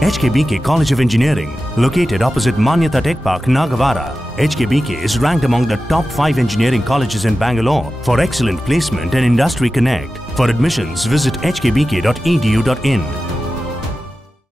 HKBK College of Engineering, located opposite Manyata Tech Park, Nagavara. HKBK is ranked among the top 5 engineering colleges in Bangalore for excellent placement and industry connect. For admissions, visit hkbk.edu.in.